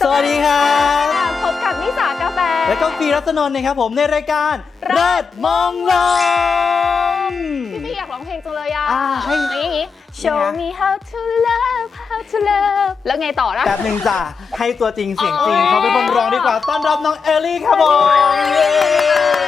สวัสดีครับค่ะพบกับนิสากาแฟ และก็ฟีรัตนนท์นะครับผมในรายการเลิศมองลงพี่พี่อยากร้องเพลงจังเลยอะอ่าให้อย่างงี้ Show me how to love how to love แล้วไงต่อนะแบบหนึ่งจ้ะให้ตัวจริงเสียงจริงอ๋อเขาเป็นคนร้องดีกว่าต้อนรับน้องเอลลี่ครับผมเย้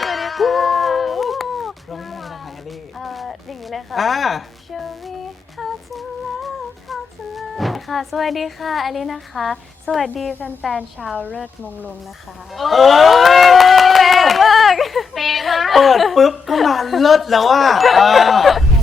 สวัสดีค่ะร้องยังไงนะคะเอลลี่เอ่ออย่างนี้เลยค่ะอ่า Show me ค่ะ สวัสดีค่ะอลินะคะ สวัสดีแฟนๆชาวเลิศมงลงนะคะโอ้เอ้ยแรงมาก เป๊ะมากเปิดปุ๊บก็มาเลิศแล้วอะ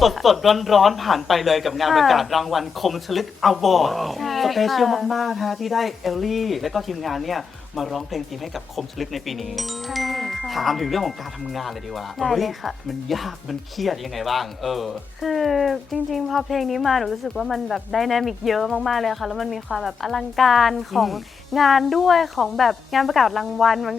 สดสดร้อนร้อนๆ ผ่านไปเลยกับงานประกาศรางวัลคมชลึกอวอร์ดใช่สเปเชียลค่ะมาก ๆ ฮะ ที่ได้เอลลี่ และก็ทีมงานเนี่ย มาร้องเพลงทีมให้กับคมชลึกในปีนี้ ใช่ค่ะ ถามถึงเรื่องของการทำงานเลยดีกว่าได้เลยฮ้ค่ะมันยากมันเครียดยังไงบ้าง เออ คือจริงๆ พอเพลงนี้มาหนูรู้สึกว่ามันแบบไดนามิกเยอะมากๆเลยค่ะ แล้วมันมีความแบบอลังการของอืมงานด้วยของแบบงานประกาศรางวัล มัน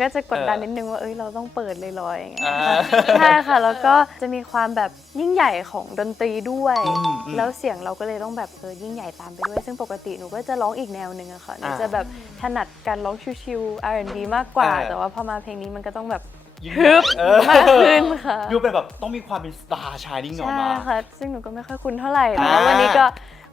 ก็จะกดดันเออนิดนึงว่าเอ้ยเราต้องเปิดเลยลอยๆอย่างเงี้ยอ่าค่ะใช่ค่ะ แล้วก็จะมีความแบบยิ่งใหญ่ของดนตรีด้วย อืมอืมแล้วเสียงเราก็เลยต้องแบบเออยิ่งใหญ่ตามไปด้วย ซึ่งปกติหนูก็จะร้องอีกแนวหนึ่งอะค่ะหนูอ่าจะแบบถนัดการร้องชิวๆ R&B มากกว่า เออ แต่ว่าพอมาเพลงนี้มันก็ต้องแบบ ยิ่งฮึบเออมากขึ้นค่ะ ดูเป็นแบบต้องมีความเป็นสตาร์ชายนิ่งออกใช่มา ค่ะ ซึ่งหนูก็ไม่ค่อยคุ้นเท่าไหร่แต่อ่าว่า วันนี้ก็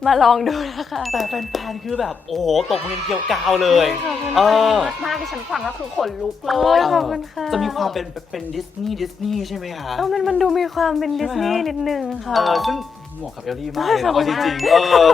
มาลองดูนะคะ แต่แฟนๆ คือแบบ โอ้โห ตกมือเกลียวกาวเลย ขอบคุณเอค่ะอมากที่ฉันฟังก็คือขนลุกเลโอ้ย ย ขอบคุณค่ะ จะมีความเป็นเป็นดิสนีย์ดิสนีย์ใช่ไหมคะ เออมันมันดูมีความเป็นใช่ดิไหมสนีย์นิดนึงค่ะ เออซึ่งเหมาะกับเอลลี่มากเลยขอนะบคุเอาณจค่ะริงๆเออ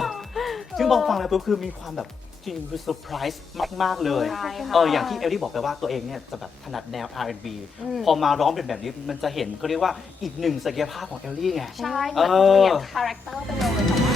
ซึ่งพอฟังแล้วปุ๊บคือมีความแบบ จริงคือเซอร์ไพรส์มาก ๆ เลยใช่ค่ะเอออย่างที่เอลลี่บอกไปว่าตัวเองเนี่ยจะแบบถนัดแนว R&B อืม พอมาร้องเป็นแบบนี้มันจะเห็นเขาเรียกว่าอีกหนึ่งศักยภาพของเอลลี่ไง ใช่เหมือนเออเปลี่ยนคาแรคเตอร์ไปเลยแต่ว่า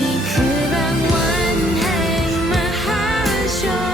นี่คือรางวัลแห่งมหาชนนี่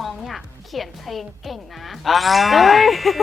นมาว่าน้องเนี่ยเขียนเพลงเก่งนะอ่า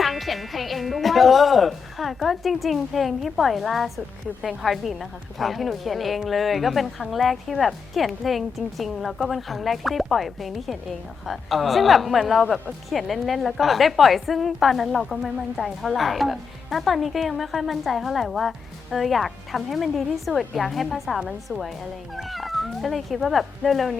นางเขียนเพลงเองด้วย เออ ค่ะ ก็จริง ๆ เพลงที่ปล่อยล่าสุดคือเพลง Heartbeat นะคะ คือเพลคงรับที่หนูเขียนเองเลยอืมก็เป็นครั้งแรกที่แบบเขียนเพลงจริง ๆ แล้วก็เป็นครั้งแรกที่ได้ปล่อยเพลงที่เขียนเองอะค่ะ เออซึ่งแบบเหมือนเราแบบเขียนเล่นๆ แล้วก็แบบอะได้ปล่อย ซึ่งตอนนั้นเราก็ไม่มั่นใจเท่าไหร่อะ แบบ ณ ตอนนี้ก็ยังไม่ค่อยมั่นใจเท่าไหร่ว่า เอออยากทำให้มันดีที่สุด อยากให้ภาษามันสวยอะไรอย่างเงี้ยค่ะ ก็เลยคิดว่าแบบเร็วๆ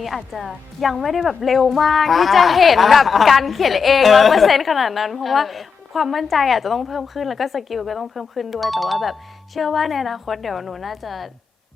นี้อาจจะยังไม่ได้แบบเร็วมากอ่าที่จะเห็นแบบการเขียนเองเออร้อยเปอร์เซ็นต์ขนาดนั้น เพราะว่าเออความมั่นใจอาจจะต้องเพิ่มขึ้นแล้วก็สกิลก็ต้องเพิ่มขึ้นด้วย แต่ว่าแบบเชื่อว่าในอนาคตเดี๋ยวหนูน่าจะ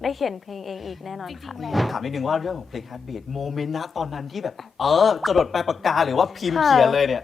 ได้เขียนเพลงเองอีกแน่นอนค่ะถามนิดนึงว่าเรื่องของเพลง Heartbeat โมเมนต์นะตอนนั้นที่แบบ เออจรดปลายปากกาหรือว่าพิมพ์ค่ะเขียนเลยเนี่ย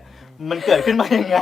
มันเกิดขึ้นมายังไง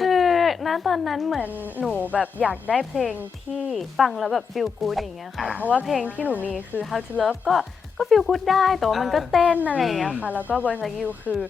คือณตอนนั้นเหมือนหนูแบบอยากได้เพลงที่ฟังแล้วแบบ feel good อย่างเงี้ยค่ะ อ่าเพราะว่าเพลงที่หนูมีคือ how to love ก็ก็ feel good ได้แต่ว่ามันก็เต้นอะไรอย่างเงี้ยค่ะ แล้วก็ boys like you คือ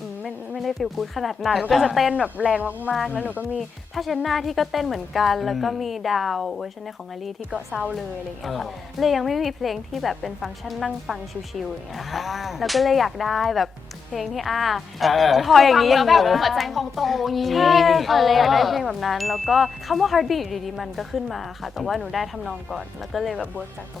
อืมไม่ไม่ได้ feel good ขนาดนั้น มันก็จะเต้นแบบแรงมากๆ แล้วหนูก็มีผ้าเช็ดหน้าที่ก็เต้นเหมือนกัน แล้วก็มีดาวเวอร์ชันในของอาลีที่ก็เศร้าเลยอะไรอย่างเงี้ยค่ะ เออ เลยยังไม่มีเพลงที่แบบเป็นฟังก์ชันนั่งฟังชิลๆอย่างเงี้ยค่ะอ่าแล้วก็เลยอยากได้แบบ เพลงที่อ่าเออ พออย่างนี้อฟัย่างแล้วนี้แบบหัวใจพองโตอย่างนี้ใช่ค่ะเลยอยากได้เออเพลงแบบนั้น แล้วก็คำว่า heartbeat อยู่ดีๆมันก็ขึ้นมาค่ะ แต่ว่าหนูได้ทำนองก่อน แล้วก็เลยแบบบวกจากตร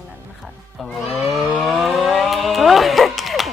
งนั้นนะคะเอเออ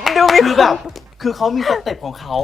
อดูมีคือแบบคือเขามีสเต็ปของเขา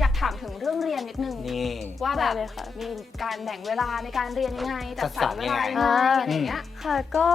อยากถามถึงเรื่องเรียนนิดนึง นี่ ว่าแบบได้เลยค่ะ มีการแบ่งเวลาในการเรียนยังไงจัดสรรเวลายังไงอ่าอะไรอย่างเงี้ย ค่ะก็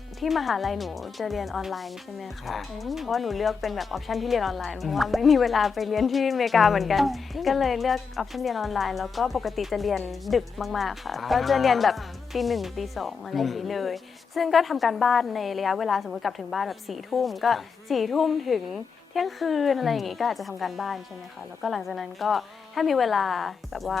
ที่มหาลัยหนูจะเรียนออนไลน์ใช่ไหมคะค่ะเพราะว่าหนูเลือกเป็นแบบออปชันที่เรียนออนไลน์ เพราะว่าไม่มีเวลาไปเรียนที่อเมริกาเหมือนกัน ก็เลยเลือกออปชันเรียนออนไลน์ แล้วก็ปกติจะเรียนดึกมากๆค่ะ อ่าก็จะเรียนแบบตีหนึ่งตีสองอะไรอย่างนี้เลย ซึ่งก็ทำการบ้านในระยะเวลาสมมติกลับถึงบ้านแบบสี่ทุ่มก็สี่ทุ่มถึงเที่ยงคืนอะไรอย่างงี้ก็อาจจะทำการบ้านใช่ไหมคะแล้วก็หลังจากนั้นก็ถ้ามีเวลาแบบว่า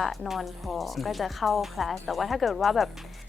นอนพอก็จะเข้าคลาสแต่ว่าถ้าเกิดว่าแบบ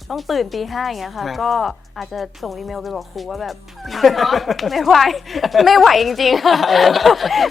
ต้องตื่นตีห้าอย่างเงี้ยค่ะ ครับ ก็อาจจะส่งอีเมลไปบอกครูว่าแบบ ไม่ไหว ไม่ไหวจริงๆค่ะ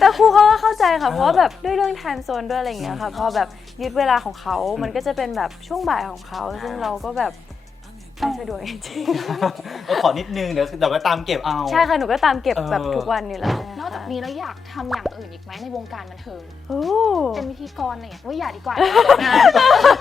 แต่ครูเขาก็เข้าใจค่ะ เพราะว่าแบบด้วยเรื่อง time zone ด้วยอะไรอย่างเงี้ยค่ะ พอแบบยึดเวลาของเขา มันก็จะเป็นแบบช่วงบ่ายของเขา ซึ่งเราก็แบบ ไปไม่สะดวกจริงเออขอนิดนึงเดี๋ยวเดี๋ยวไปตามเก็บเอาๆใช่ค่ะหนูก็ตามเก็บเออ แบบทุกวันอยู่แล้วนอกจากนี้แล้วอยากทำอย่างอื่นอีกไหมในวงการบันเทิง โอ้เป็นพิธีกรอะไรอย่างเงี้ยว่าอย่าดีกว่า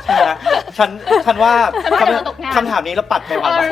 ใช่ไหมฉันฉันว่าฉันว่าเดี๋ยวตกงาน คำถามนี้เราปัดไปวันละ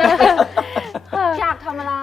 ค่ะอยากทำอะไร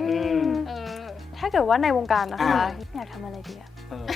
อืมเออ ถ้าเกิดว่าในวงการนะคะอ่าอยากทำอะไรดีอะเออ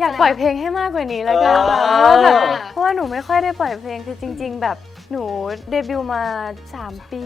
อยากปล่อยเพลงให้มากกว่านี้แล้วกันค่ะเอเพอราะว่าแบบเพราะว่าหนูไม่ค่อยได้ปล่อยเพลงคือจริง ๆ แบบ หนูเดบิวต์มา 3 ปี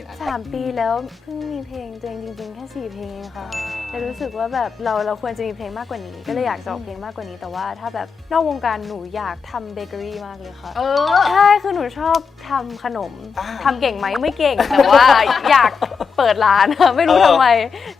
3ปีแล้วเพิ่งมีเพลงตัวเองจริงๆ แค่ 4 เพลงเองค่ะแต่รู้สึกว่าแบบเราเราควรจะมีเพลงมากกว่านี้ ก็เลยอยากจะออกเพลงมากกว่านี้ แต่ว่าถ้าแบบนอกวงการหนูอยากทำเบเกอรี่มากเลยค่ะ เออ ใช่ คือหนูชอบทำขนม อ่าทำเก่งไหมไม่เก่ง แต่ว่า อยากเปิดร้านอะไม่รู้เออ ทำไม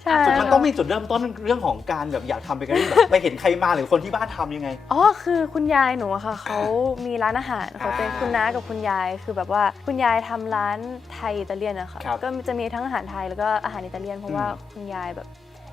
ใช่จุดมันต้องมีจุดเริ่มต้นเรื่องของการแบบอยากทำเบเกอรี่แบบไปเห็นใครมาหรือคนที่บ้านทำยังไง อ๋อ คือคุณยายหนูอะค่ะ เขามีร้านอาหารเขาเป็นอ่าคุณน้ากับคุณยายคือแบบว่าคุณยายทำร้านไทยอิตาเลียนอะค่ะครับก็จะมีทั้งอาหารไทยแล้วก็อาหารอิตาเลียน เพราะว่าอืมคุณยายแบบ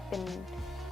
เป็น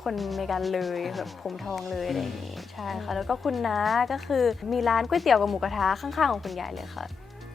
คนอเมริกันเลยอ่าแบบผมทองเลยอืมอะไรอย่างงี้ใช่ค่ะแล้วก็คุณน้าก็คือมีร้านก๋วยเตี๋ยวกับหมูกระทะข้างๆของคุณยายเลยค่ะ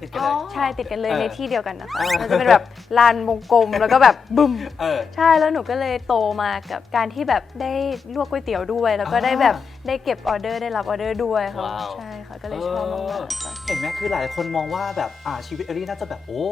ติดกันเลยอ๋อใช่ติดกันเลยเออในที่เดียวกันนะคะอ่ามัมันจะเป็นแบบลานวงกลมแล้วก็แบบบึ้ม เออ ใช่แล้วหนูก็เลยโตมากับการที่แบบได้ลวกก๋วยเตี๋ยวด้วย แล้วก็อ่าได้แบบได้เก็บออเดอร์ได้รับออเดอร์ด้วยค่ะว้าว ใช่ค่ะก็เลยชอบมากๆค่ะ เห็นไหมคือหลายคนมองว่าแบบอ่าชีวิตเอรี่น่าจะแบบโอ้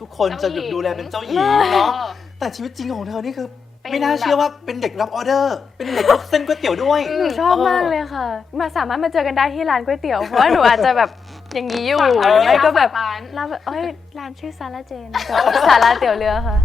ทุกคนจะเจ้าหญิง ดูแลเป็นเจ้าหญิงเนาะ แต่ชีวิตจริงของเธอนี่คือเป็นไม่น่าเชื่อว่าเป็นเด็กรับออเดอร์ เป็นเด็กรับเส้นก๋วยเตี๋ยวด้วย หนูชอบมากเลยค่ะ มาสามารถมาเจอกันได้ที่ร้านก๋วยเตี๋ยว เพราะว่าหนูอาจจะแบบอย่างนี้อยู่ฝากหร้านรือไม่ก็แบบฝากร้าน ร้านแบบเอ้ยร้านชื่อซาร่าเจนกับสาราเตี๋ยวเรือค่ะ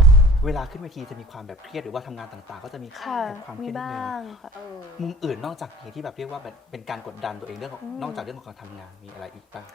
เวลาขึ้นเวทีจะมีความแบบเครียดหรือว่าทำงานต่างๆ ก็จะมีค่ะ ความเคมีรียดนิดบ้านึงงค่ะ เออมุมอื่นนอกจากนี้ที่แบบเรียกว่าแบบเป็นการกดดันตัวเองเรื่องของอืม นอกจากเรื่องของการทำงานมีอะไรอีกบ้าง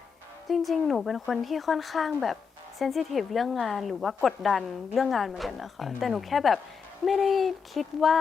จริง ๆ หนูเป็นคนที่ค่อนข้างแบบเซนซิทีฟเรื่องงานหรือว่ากดดันเรื่องงานเหมือนกันนะคะอืมแต่หนูแค่แบบ ไม่ได้คิดว่า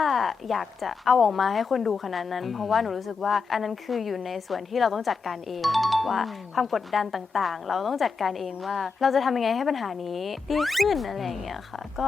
อยากจะเอาออกมาให้คนดูขนาดนั้นอืมเพราะว่าหนูรู้สึกว่าอันนั้นคืออยู่ในส่วนที่เราต้องจัดการเอง ว่าความกดดันต่างๆ เราต้องจัดการเองว่า เราจะทำยังไงให้ปัญหานี้ดีขึ้นอะไรอย่างเงี้ยค่ะ ก็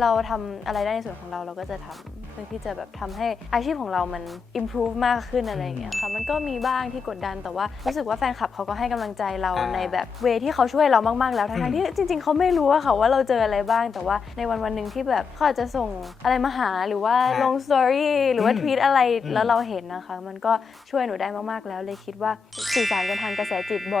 เราทำอะไรได้ในส่วนของเราเราก็จะทำเพื่อที่จะแบบทำให้อาชีพของเรามัน improve มากขึ้นอะไรอย่างเงี้ยค่ะมันก็มีบ้างที่กดดันแต่ว่ารู้สึกว่าแฟนคลับเขาก็ให้กำลังใจเราอ่าในแบบเวที่เขาช่วยเรามากๆแล้วอืทั้งมๆที่จริง ๆเขาไม่รู้ว่าค่ะว่าเราเจออะไรบ้าง แต่ว่าในวันวันๆหนึ่งที่แบบเขาอาจจะส่งอะไรมาหาหรือว่าอ่าลงสตอรี่หรือว่าอืมทวีตอะไรอืมแล้วเราเห็นนะคะ มันก็ช่วยหนูได้มากๆแล้วเลยคิดว่าสื่อสารกันทางกระแสจิตบ่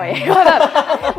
อยว่าแบบ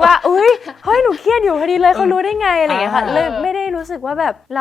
ว่าอุ้ยเฮ้ยหนูเครียดอยู่พอดีเลยเขารู้ได้ไงอะไรอย่างเงี้ยค่ะอ่าเลยไม่ได้รู้สึกว่าแบบเรา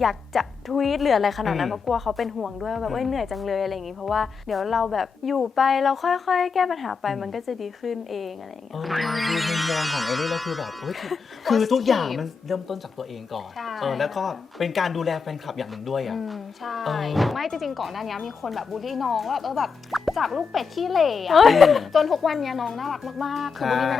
อยากจะทวีตหรืออะไรขนาดนั้นอืมเพราะกลัวเขาเป็นห่วงด้วยว่าแบบอืมเอ้ยเหนื่อยจังเลยอะไรอย่างงี้เพราะว่าเดี๋ยวเราแบบอยู่ไปเราค่อยๆ แก้ปัญหาไปอืมมันก็จะดีขึ้นเองอะไรอย่างเงี้เอยอดูมุมมองของเอรี่แล้วคือแบบเฮ้ยคือคือทุกอย่างมันเริ่มต้นจากตัวเองก่อนใช่ เออแล้วก็เป็นการดูแลแฟนคลับอย่างหนึ่งด้วยอะ อืม ใช่ เออ ไม่จริงๆก่อนหน้านี้มีคนแบบบูลลี่น้องว่าแบบเออแบบจากลูกเป็ดขี้เหร่อะเอ้ยจนทุกวันเนี้ยน้องน่ารักมากๆ คือบูลลี่ไม่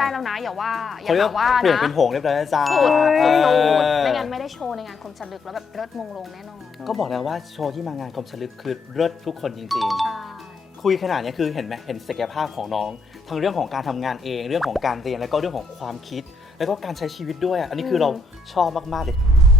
ได้แล้วนะ อย่าว่าอย่าเขาเรียกหาว่าเปลี่ยนนะเป็นผงเรียบร้อยแล้วจ้าสุดเอ้ยสุดเออไม่งั้นไม่ได้โชว์ในงานคมฉลึกแล้วแบบเลิศมงลงแน่นอนก็บอกแล้วว่าโชว์ที่มางานกรมฉลึกคือเลิศทุกคนจริงใช่ๆคุยขนาดนี้คือเห็นไหมเห็นศักยภาพของน้อง ทั้งเรื่องของการทำงานเอง เรื่องของการเรียนแล้วก็เรื่องของความคิด แล้วก็การใช้ชีวิตด้วยอะอันนี้คือเราชอบมาก ๆ เลย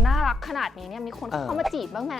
น่ารักขนาดนี้เนี่ยมีคนเออ เข้ามาจีบบ้างไหม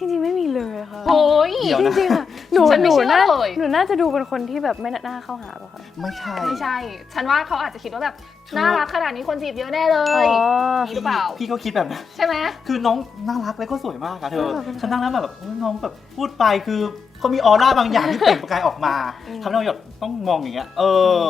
จริงๆไม่มีเลยค่ะโอ้ย เดี๋ยวจนะริงๆค่ะหนูฉันหไม่นูเชื่อน่าเลย หนูน่าจะดูเป็นคนที่แบบไม่น่าเข้าหาป่ะคะไม่ใช่ ไม่ใช่ ฉันว่าเขาอาจจะคิดว่าแบบถูก น่ารักขนาดนี้คนจีบเยอะแน่เลยอ๋อนี่หรือเปล่า พี่ก็คิดแบบนั้น ใช่ไหม คือน้องน่ารักแล้วก็สวยมากอะเธอขอบคุณค่ะฉันนั่งแล้วแบบเออน้องแบบพูดไปคือเขามีออร่าบางอย่างที่เปล่งประกายออกมาทำให้เราแบบต้องมองอย่างเงี้ย เออ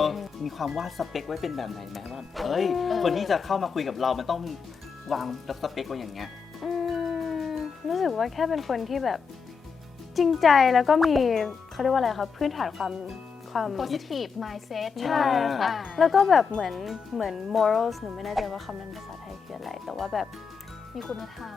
มีความวาดสเปคไว้เป็นแบบไหนไหมว่า เอ้ย คนที่จะเข้ามาคุยกับเรา มันต้องวางสเปคไว้อย่างเงี้ยอืมรู้สึ กว่าแค่เป็นคนที่แบบจริงใจแล้วก็มีเขาเรียกว่าอะไรคะพื้นฐานความความ positive mindset ใช่ค่ะอ่าแล้วก็แบบเหมือนเหมือน morals หนูไม่แน่ใจว่าคำนั้นภาษาไทยคืออะไร แต่ว่าแบบมีคุณธรรม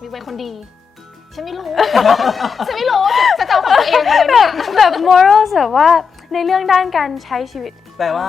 มีเป็นคนดีฉันไม่รู้ ฉันไม่รู้จะเจ้าของตัวเองเลยแบเนี่ยบแบบ morals แบบว่าในเรื่องด้านการใช้ชีวิต แปลว่า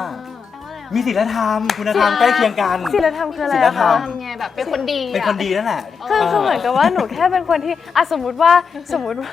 มีศีลธรรม คุณธรรมใกล้เคียงกัน ศีลธรรมคืออะไรศีลอะธรรคะมทำไงแบบเป็นคนดีอะเป็นคนดีนั่นแหละคือคือเหมือนกับว่าหนูแค่เป็นคนที่อะสมมติว่าสมมติว่า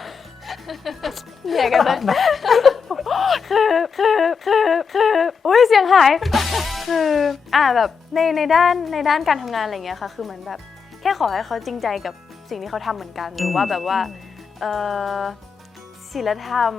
เหนื่อยกันเลยคือคือคือคืออุ้ยเสียงหาย คืออ่าแบบในในด้านในด้านการทำงานอะไรอย่างเงี้ยค่ะ คือเหมือนแบบแค่ขอให้เขาจริงใจกับสิ่งที่เขาทำเหมือนกันหรือว่าแบบว่าเออศีลธรรม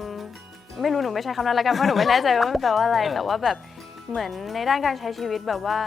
ไม่รู้หนูไม่ใช้คำนั้นละกันเพราะหนูไม่แน่ใจว่ามันแปลว่าอะไรเออแต่ว่าแบบ เหมือนในด้านการใช้ชีวิตแบบว่า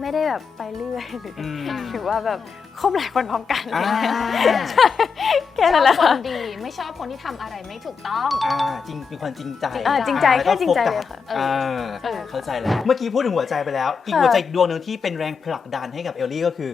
ไม่ได้แบบไปเรื่อยหรืออืมหรือว่าแบบคบหลายคนพร้อมกันอ่าแค่ชอนั้นแหบละคค่ะ นดีไม่ชอบคนที่ทำอะไรไม่ถูกต้อง อ่าจริงเป็นคนจริงใจอ่าจริงใจล้วก็แค่จริงใจโฟกัสเลยค่ะ อ่าเออ เข้าใจแล้ว เมื่อกี้พูดถึงหัวใจไปแล้ว อีกค่ะหัวใจอีกดวงหนึ่งที่เป็นแรงผลักดันให้กับเอลลี่ก็คือ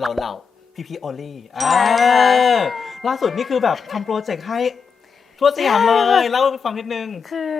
เราเราพี่พี่ๆโอลลี่อ่าใช่ค่ะล่าสุดนี่คือแบบทำโปรเจกต์ให้ทั่วสยามเลยเล่าให้ฟังนิดนึง คือ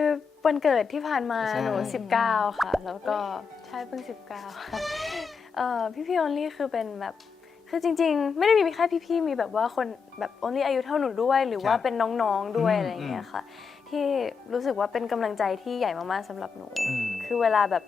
วันเกิดที่ผ่านมาใช่ หนู 19 ค่ะ แล้วก็ใช่เพิ่ง 19ค่ะเอ่อพี่พี่ออนลี่คือเป็นแบบ คือจริง ๆ ไม่ได้มีแค่พี่ๆมีแบบว่าคนแบบออนลี่อายุเท่าหนูด้วย หรือว่าเป็นน้องๆด้วยอืมอะไรอย่างเงี้ยค่ะ ที่รู้สึกว่าเป็นกำลังใจที่ใหญ่มากๆสำหรับหนู อืม คือเวลาแบบ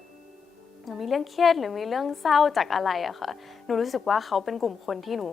หนูมีเรื่องเครียดหรือมีเรื่องเศร้าจากอะไรอะค่ะ หนูรู้สึกว่าเขาเป็นกลุ่มคนที่หนู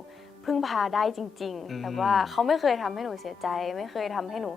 พึ่งพาได้จริง อืม ๆ แต่ว่าเขาไม่เคยทำให้หนูเสียใจ ไม่เคยทำให้หนู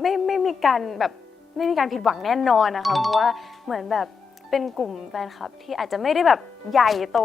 ไม่ไม่มีการแบบ ไม่มีการผิดหวังแน่นอนนะคะ เพราะว่าเหมือนแบบเป็นกลุ่มแฟนคลับที่อาจจะไม่ได้แบบใหญ่โต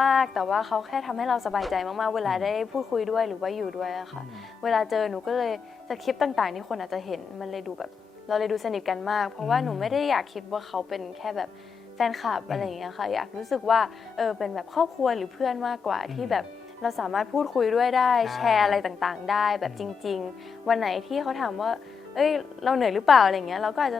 มาก แต่ว่าเขาแค่ทำให้เราสบายใจมากๆ เวลาได้พูดคุยด้วยหรือว่าอยู่ด้วยอะค่ะ เวลาเจอหนูก็เลยจะคลิปต่างๆที่คนอาจจะเห็นมันเลยดูแบบ เราเลยดูสนิทกันมาก เพราะว่าหนูไม่ได้อยากคิดว่าเขาเป็นแค่แบบแฟนคลับอะไรอย่างเงี้ยค่ะ อยากรู้สึกว่าเออเป็นแบบครอบครัวหรือเพื่อนมากกว่าที่แบบเราสามารถพูดคุยด้วยได้อ่าแชร์อะไรต่างๆ ได้แบบจริง ๆ วันไหนที่เขาถามว่า เอ้ยเราเหนื่อยหรือเปล่าอะไรเงี้ยเราก็อาจจ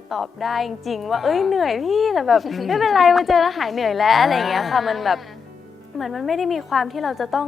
ะตอบได้จริง ๆ ว่าเอ้ยเหนื่อยพี่แต่แบบ ไม่เป็นไรมาเจอแล้วหายเหนื่อยแล้วอะไรอย่างเงี้ยค่ะมันแบบเหมือนมันไม่ได้มีความที่เราจะต้อง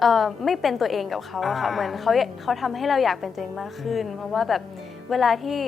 เอ่อไม่เป็นตัวเองกับเขาอะค่ะอ่าเหมือนเขาเขาทำให้เราอยากเป็นตัวเองมากขึ้น เพราะว่าแบบเวลาที่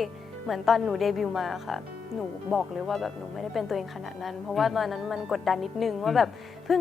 เหมือนตอนหนูเดบิวต์มาค่ะหนูบอกเลยว่าแบบหนูไม่ได้เป็นตัวเองขนาดนั้น เพราะว่าอืมตอนนั้นมันกดดันนิดนึงอืว่ามแบบเพิ่ง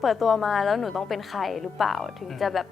เปิดตัวมาแล้วหนูต้องเป็นใครหรือเปล่าถึงอืมจะแบบ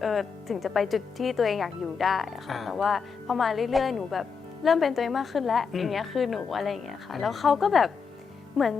เออถึงจะไปจุดที่ตัวเองอยากอยู่ได้อะค่ะ อ่าแต่ว่าพอมาเรื่อยๆ หนูแบบเริ่มเป็นตัวเองมากขึ้นแล้ว อืมอย่างเงี้ยคือหนูอะไรอย่างเงี้ยค่ะ อืมแล้วเขาก็แบบเหมือน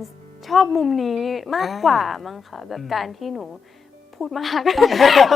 ชอบมุมนี้มากกว่ามั้งคะแบบอืม การที่หนูพูดมาก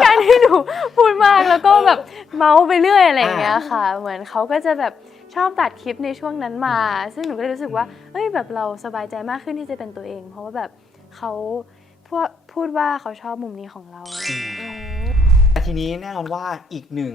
การที่หนูพูดมากแล้วก็แบบเมาส์ไปเรื่อยอะไรอย่างเงี้ยค่ะ เหมือนเขาก็จะแบบชอบตัดคลิปในช่วงนั้นมา ซึ่งหนูก็เลยรู้สึกว่า เอ้ยแบบเราสบายใจมากขึ้นที่จะเป็นตัวเอง เพราะว่าแบบเขาพูดพูดว่าเขาชอบมุมนี้ของเรา อืมแต่ ทีนี้แน่นอนว่าอีกหนึ่ง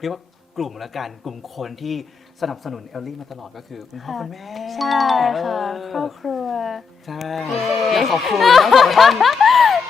เรียกว่ากลุ่มละกันกลุ่มคนที่สนับสนุนเอลลี่มาตลอดก็คือคุณพ่อค่ะคุณแม่ใช่ค่ะเออครอบครัว ใช่เย้อยากขอบคุณทั้งสองท่าน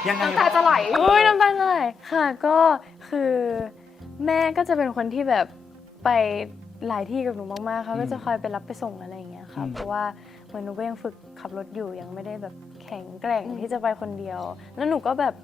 ยังไงน้ำตาจะไหลอุ้ยน้ำตาจะไหลค่ะก็คือแม่ก็จะเป็นคนที่แบบไปหลายที่กับหนูมากๆเขาก็จะคอยไปรับไปส่งอะไรอย่างเงี้ยค่ะอืมเพราะว่าเหมือนหนูก็ยังฝึกขับรถอยู่ยังไม่ได้แบบแข็งแกร่งอืมที่จะไปคนเดียว แล้วหนูก็แบบ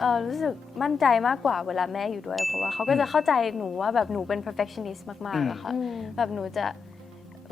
เออรู้สึกมั่นใจมากกว่าเวลาแม่อยู่ด้วยเพราะว่าเขาก็จะเข้าใจหนูว่าแบบหนูเป็น perfectionist มากๆอะค่ะแบบหนูจะ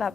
แบบ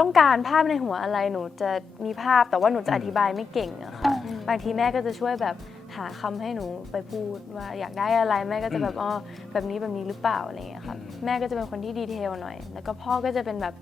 ต้องการภาพในหัวอะไรหนูจะมีภาพแต่ว่าหนูจะอืมอธิบายไม่เก่งอะค่ะบางทีแม่ก็จะช่วยแบบหาคำให้หนูไปพูดว่าอยากได้อะไรแม่ก็จะแบบอ๋อแบบนี้แบบนี้หรือเปล่าอะไรอย่างเงี้ยค่ะอืมแม่ก็จะเป็นคนที่ดีเทลหน่อย แล้วก็พ่อก็จะเป็นแบบ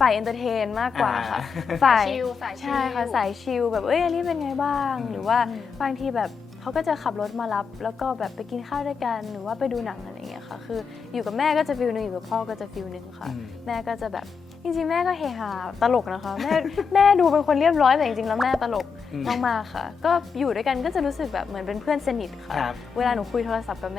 ฝ่ายเอนเตอร์เทนมากกว่าค่ะฝ่ายชิลสายชิลใช่ค่ะสายชิลแบบเอ้ยอันนี้เป็นไงบ้างอืมหรือว่าบางทีแบบ เขาก็จะขับรถมารับ แล้วก็แบบไปกินข้าวด้วยกันหรือว่าไปดูหนังอะไรอย่างเงี้ยค่ะ คืออยู่กับแม่ก็จะฟิลหนึ่งอยู่กับพ่อก็จะฟิลหนึ่งค่ะอืมแม่ก็จะแบบจริงๆแม่ก็เฮฮาตลกนะคะแม่แม่ดูเป็นคนเรียบร้อยแต่จริงๆแล้วแม่ตลกอืมมากๆค่ะ ก็อยู่ด้วยกันก็จะรู้สึกแบบเหมือนเป็นเพื่อนสนิทค่ะครับเวลาหนูคุยโทรศัพท์กับแ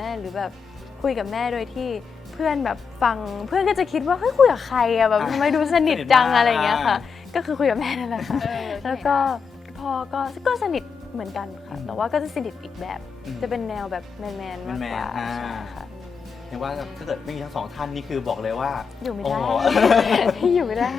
ม่หรือแบบคุยกับแม่โดยที่เพื่อนแบบฟังเพื่อนก็จะคิดว่าเฮ้ยคุยกับใครอะแบบอ่าทำไมดูสนิทจังสนิทมากอะไรอย่างเงี้ยค่ะ ก็คือคุยกับแม่นั่นแหละค่ะเออแล้วก็พ่อก็ก็สนิท เหมือนกันค่ะ อืมแต่ว่าก็จะสนิทอีกแบบ อืมจะเป็นแนวแบบแมนๆมากกว่าแมนๆอ่า ใช่ค่ะเห็นว่าถ้าเกิดไม่มีทั้งสองท่านนี่คือบอกเลยว่า อยู่ไม่โอ้ได้โห อยู่ไม่ได้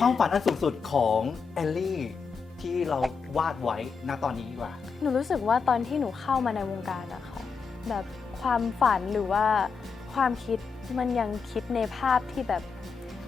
ความฝันอันสูงสุดของแอลลี่ที่เราวาดไว้ณตอนนี้ดีกว่า หนูรู้สึกว่าตอนที่หนูเข้ามาในวงการอะค่ะแบบความฝันหรือว่าความคิดมันยังคิดในภาพที่แบบ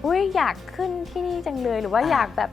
อุ้ยอยากขึ้นที่นี่จังเลย หรือว่าอ่า อยากแบบ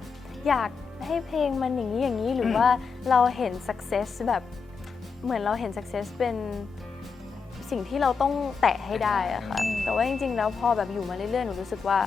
อยาก ให้เพลงมันอย่างนี้อย่างนี้หรืออมว่าเราเห็น success แบบเหมือนเราเห็น success เป็นสิ่งที่เราต้องแตะให้ได้อะค่ะ แต่ว่าจริง ๆ แล้วพอแบบอยู่มาเรื่อยๆ หนูรู้สึกว่า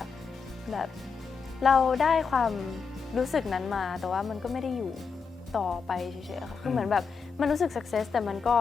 แบบเราได้ความรู้สึกนั้นมา แต่ว่ามันก็ไม่ได้อยู่ต่อไปเฉยๆอะค่ะ คือเหมือนแบบมันรู้สึก success แต่มันก็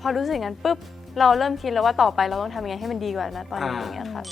พอรู้สึกอย่างนั้นปุ๊บ เราเริ่มคิดแล้วว่าต่อไปเราต้องทำยังไงให้มันดีกว่านะตอนนี้อ่าอย่างเงี้ยค่ะ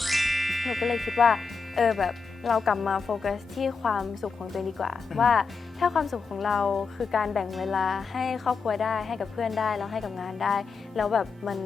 หนูก็เลยคิดว่าเออแบบ เรากลับมาโฟกัสที่ความสุขของตัวเองดีกว่า ว่าถ้าความสุขของเราคือการแบ่งเวลาให้ครอบครัวได้ให้กับเพื่อนได้แล้วให้กับงานได้ แล้วแบบมัน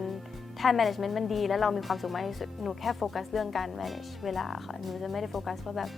time management มันดี แล้วเรามีความสุขมากที่สุดหนูแค่โฟกัสเรื่องการ manage เวลาค่ะหนูจะไม่ได้โฟกัสว่าแบบ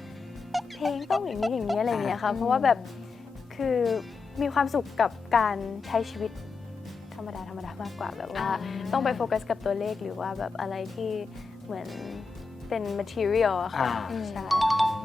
เพลงต้องอย่างนี้อย่างนี้อะไรอย่างเงี้ยค่ะเพราะว่าแบบคือมีความสุขกับการใช้ชีวิตธรรมดาธรรมดามากกว่าแบบว่าอ่าต้องไปโฟกัสกับตัวเลขหรือว่าแบบอะไรที่เหมือน เป็น material อะค่ะอ่าใช่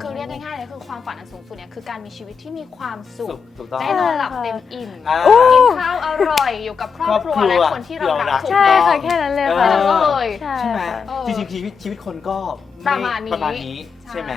คือเรียกง่ายๆเลยคือความฝันอันสูงสุดเนี่ยคือการมีชีวิตที่มีความสุสุขขถูกต้อง ได้นอนหลับเต็มอิ่ม อ่า กินข้าวอร่อยอยู่กับครอบครัวครอบครัวและคนที่เรารักที่เรารักถูกใช่ต้อง ค่ะแค่นั้นเลยเออค่ะแค่นั้นเลย ใช่ใช่ไหมค่ะ เออจริงๆชีวิตชีวิตคนก็ไประมาณนี้ ประมาณนี้ใช่ไหม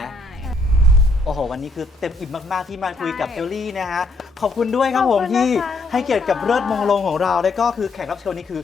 โอ้โห วันนี้คือเต็มอิ่มมาก ๆ ที่มาคุยกับใช่เอลลี่นะฮะ ขอบคุณด้วยครับผมขอบคุณที่นะคะให้เกียรติกับเลิศมงลงของเรา แล้วก็คือแขกรับเชิญนี่คือ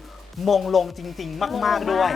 มงลงจริง ๆ มาก ๆ ด้วย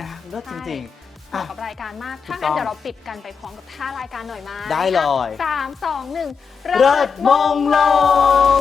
นะเลิศจริง ๆ เหอะมาะกับรายการมากถูถ้ากต้งั้อนงเดี๋ยวเราปิดกันไปพร้อมกับท่ารายการหน่อยมาได้เลย สามสองหนึ่งเลิศมงลง